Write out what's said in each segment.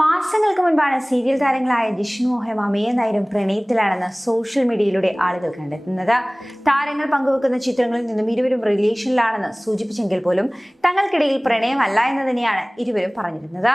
മാസങ്ങൾക്ക് മുൻപാണ് സീരിയൽ താരങ്ങളായ ജിഷ്ണു മോഹനും അമയ നായരും പ്രണയത്തിലാണെന്ന് സോഷ്യൽ മീഡിയയിലൂടെ ആളുകൾ കണ്ടെത്തുന്നത്. താരങ്ങൾ പങ്കുവെക്കുന്ന ചിത്രങ്ങളിൽ നിന്നും ഇരുവരും റിലേഷനിലാണെന്ന് സൂചിപ്പിച്ചെങ്കിൽ പോലും തങ്ങൾക്കിടയിൽ പ്രണയമല്ല എന്ന് തന്നെയാണ് ഇരുവരും പറഞ്ഞിരുന്നത്.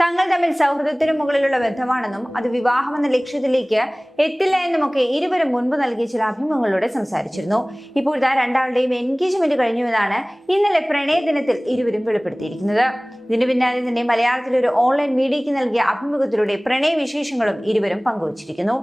തങ്ങൾ തമ്മിൽ സൗഹൃദത്തിനു മുകളിലുള്ള ബന്ധമാണെന്നും അത് വിവാഹമെന്ന ലക്ഷ്യത്തിലേക്ക് എത്തില്ല എന്നുമൊക്കെ ഇരുവരും മുൻപ് നൽകിയ ചില അഭിമുഖങ്ങളിലൂടെ സംസാരിച്ചിരുന്നു. ഇപ്പോൾ ഇതാ രണ്ടാളുടെയും എൻഗേജ്മെന്റ് കഴിഞ്ഞുവെന്നാണ് ഇന്നലെ പ്രണയ ദിനത്തിൽ ഇരുവരും വെളിപ്പെടുത്തിയിരിക്കുന്നത്. ഇതിന് പിന്നാലെ തന്നെ മലയാളത്തിലെ ഒരു ഓൺലൈൻ മീഡിയയ്ക്ക് നൽകിയ അഭിമുഖത്തിലൂടെ പ്രണയ വിശേഷങ്ങളും ഇരുവരും പങ്കുവച്ചിരിക്കുന്നു.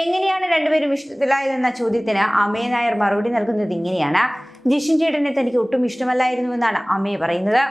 എങ്ങനെയാണ് രണ്ടുപേരും ഇഷ്ടത്തിലായതെന്ന ചോദ്യത്തിന് അമയ നായർ മറുപടി നൽകുന്നത് ഇങ്ങനെയാണ്. ജിഷിൻ ചേട്ടനെ തനിക്ക് ഒട്ടും ഇഷ്ടമല്ലായിരുന്നുവെന്നാണ് അമ്മയെ പറയുന്നത്.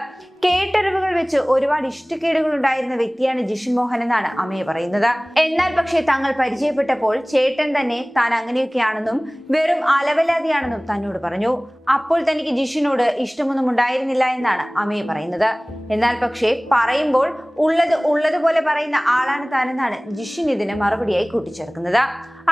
കേട്ടറിവുകൾ വെച്ച് ഒരുപാട് ഇഷ്ടക്കേടുകൾ ഉണ്ടായിരുന്ന വ്യക്തിയാണ് ജിഷിൻ മോഹൻ എന്നാണ് അമ്മയെ പറയുന്നത്. എന്നാൽ പക്ഷേ തങ്ങൾ പരിചയപ്പെട്ടപ്പോൾ ചേട്ടൻ തന്നെ താൻ അങ്ങനെയൊക്കെയാണെന്നും വെറും അലവലാതിയാണെന്നും തന്നോട് പറഞ്ഞു. അപ്പോൾ തനിക്ക് ജിഷിനോട് ഇഷ്ടമൊന്നും ഉണ്ടായിരുന്നില്ല എന്നാണ് അമ്മയെ പറയുന്നത്. എന്നാൽ പക്ഷേ പറയുമ്പോൾ ഉള്ളത് ഉള്ളതുപോലെ പറയുന്ന ആളാണ് താനെന്നാണ് ജിഷിൻ ഇതിന് മറുപടിയായി കൂട്ടിച്ചേർക്കുന്നത്.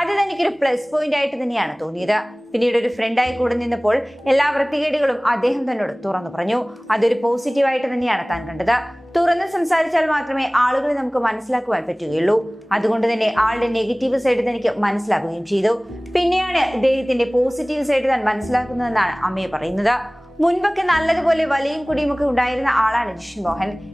അത് തനിക്കൊരു പ്ലസ് പോയിന്റ് ആയിട്ട് തന്നെയാണ് തോന്നിയത്. പിന്നീട് ഒരു ഫ്രണ്ടായി കൂടെ നിന്നപ്പോൾ എല്ലാ വൃത്തികേടുകളും അദ്ദേഹം തന്നോട് തുറന്നു പറഞ്ഞു. അതൊരു പോസിറ്റീവായിട്ട് തന്നെയാണ് താൻ കണ്ടത്. തുറന്ന് സംസാരിച്ചാൽ മാത്രമേ ആളുകളെ നമുക്ക് മനസ്സിലാക്കുവാൻ പറ്റുകയുള്ളൂ. അതുകൊണ്ട് തന്നെ ആളുടെ നെഗറ്റീവ് സൈഡ് തനിക്ക് മനസ്സിലാക്കുകയും ചെയ്തു. പിന്നെയാണ് ഇദ്ദേഹത്തിന്റെ പോസിറ്റീവ് സൈഡ് താൻ മനസ്സിലാക്കുന്നതെന്നാണ് അമ്മയെ പറയുന്നത്. മുൻപൊക്കെ നല്ലതുപോലെ വലിയും കുടിയും ഒക്കെ ഉണ്ടായിരുന്ന ആളാണ് ജിഷിൻ മോഹൻ.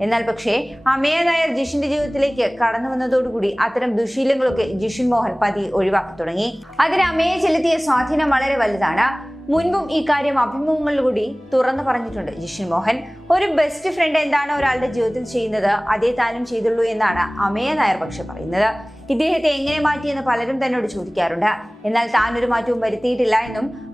എന്നാൽ പക്ഷേ അമയ നായർ ജിഷിന്റെ ജീവിതത്തിലേക്ക് കടന്നു വന്നതോടുകൂടി അത്തരം ദുശീലങ്ങളൊക്കെ ജിഷിൻ മോഹൻ പതി ഒഴിവാക്കി തുടങ്ങി. അതിന് അമയെ ചെലുത്തിയ സ്വാധീനം വളരെ വലുതാണ്. മുൻപും ഈ കാര്യം അഭിമുഖങ്ങളിലൂടെ തുറന്നു പറഞ്ഞിട്ടുണ്ട് ജിഷിൻ മോഹൻ. ഒരു ബെസ്റ്റ് ഫ്രണ്ട് എന്താണ് ഒരാളുടെ ജീവിതത്തിൽ ചെയ്യുന്നത്? അതേ താനും ചെയ്തുള്ളൂ എന്നാണ് അമയ നായർ പക്ഷെ പറയുന്നത്. ഇദ്ദേഹത്തെ എങ്ങനെ മാറ്റിയെന്ന് പലരും തന്നോട് ചോദിക്കാറുണ്ട്. എന്നാൽ താൻ ഒരു മാറ്റവും വരുത്തിയിട്ടില്ല എന്നും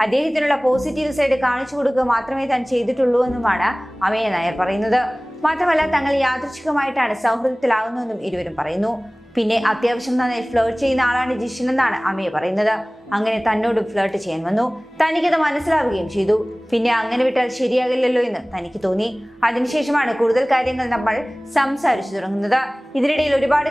അദ്ദേഹത്തിനുള്ള പോസിറ്റീവ് സൈഡ് കാണിച്ചു കൊടുക്കുക മാത്രമേ താൻ ചെയ്തിട്ടുള്ളൂ എന്നുമാണ് അമയ നായർ പറയുന്നത്. മാത്രമല്ല തങ്ങൾ യാദൃച്ഛികമായിട്ടാണ് സൗഹൃദത്തിലാകുന്നതെന്നും ഇരുവരും പറയുന്നു. പിന്നെ അത്യാവശ്യം തന്നെ ഫ്ലേർട്ട് ചെയ്യുന്ന ആളാണ് ജിഷൻ എന്നാണ് അമ്മയെ പറയുന്നത്. അങ്ങനെ തന്നോട് ഫ്ലേർട്ട് ചെയ്യാൻ വന്നു. തനിക്കത് മനസ്സിലാവുകയും ചെയ്തു. പിന്നെ അങ്ങനെ വിട്ടാൽ ശരിയാകില്ലല്ലോ എന്ന് തനിക്ക് തോന്നി. അതിനുശേഷമാണ് കൂടുതൽ കാര്യങ്ങൾ നമ്മൾ സംസാരിച്ചു തുടങ്ങുന്നത്. ഇതിനിടയിൽ ഒരുപാട്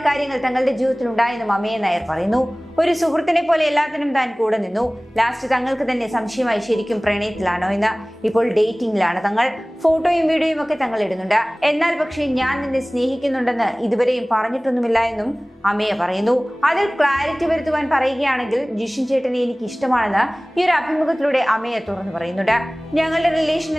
കാര്യങ്ങൾ തങ്ങളുടെ ജീവിതത്തിൽ ഉണ്ടായെന്നും അമ്മയെ നായർ പറയുന്നു. ഒരു സുഹൃത്തിനെ പോലെ എല്ലാത്തിനും താൻ കൂടെ നിന്നു. ലാസ്റ്റ് തങ്ങൾക്ക് തന്നെ സംശയമായി ശരിക്കും പ്രണയത്തിലാണോ എന്ന്. ഇപ്പോൾ ഡേറ്റിംഗിലാണ് തങ്ങൾ. ഫോട്ടോയും വീഡിയോയും ഒക്കെ തങ്ങൾ ഇടുന്നുണ്ട്. എന്നാൽ പക്ഷേ ഞാൻ നിന്നെ സ്നേഹിക്കുന്നുണ്ടെന്ന് ഇതുവരെയും പറഞ്ഞിട്ടൊന്നുമില്ല എന്നും അമയ പറയുന്നു. അതിൽ ക്ലാരിറ്റി വരുത്തുവാൻ പറയുകയാണെങ്കിൽ ജിഷിൻ ചേട്ടനെ എനിക്ക് ഇഷ്ടമാണെന്ന് ഈ ഒരു അഭിമുഖത്തിലൂടെ അമ്മയെ തുറന്നു പറയുന്നുണ്ട്. ഞങ്ങളുടെ റിലേഷൻ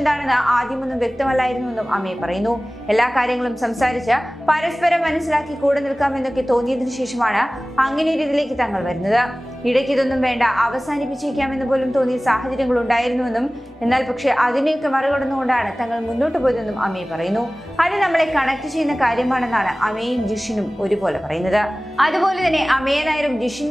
എന്താണെന്ന് ആദ്യമൊന്നും വ്യക്തമല്ലായിരുന്നുവെന്നും അമ്മയെ പറയുന്നു. എല്ലാ കാര്യങ്ങളും സംസാരിച്ച് പരസ്പരം മനസ്സിലാക്കി കൂടെ നിൽക്കാമെന്നൊക്കെ തോന്നിയതിനു ശേഷമാണ് അങ്ങനെ ഒരു ഇതിലേക്ക് തങ്ങൾ വരുന്നത്. ഇടയ്ക്ക് ഇതൊന്നും വേണ്ട അവസാനിപ്പിച്ചേക്കാമെന്ന് പോലും തോന്നിയ സാഹചര്യങ്ങൾ ഉണ്ടായിരുന്നുവെന്നും എന്നാൽ പക്ഷേ അതിനെയൊക്കെ മറികടന്നുകൊണ്ടാണ് തങ്ങൾ മുന്നോട്ട് പോയതെന്നും അമി പറയുന്നു. അത് നമ്മളെ കണക്ട് ചെയ്യുന്ന കാര്യമാണെന്നാണ് അമയും ജിഷിനും ഒരുപോലെ പറയുന്നത്. അതുപോലെ തന്നെ അമയ നായരും ജിഷിൻ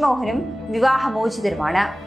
മോഹനും വിവാഹമോചിതരുമാണ്.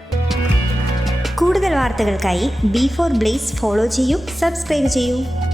കൂടുതൽ വാർത്തകൾക്കായി ബി ഫോർ ബ്ലേസ് ഫോളോ ചെയ്യൂ സബ്സ്ക്രൈബ് ചെയ്യൂ.